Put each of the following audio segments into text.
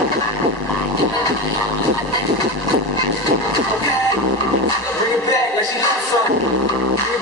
Bring it back like she loves some. Bring it,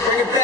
bring it back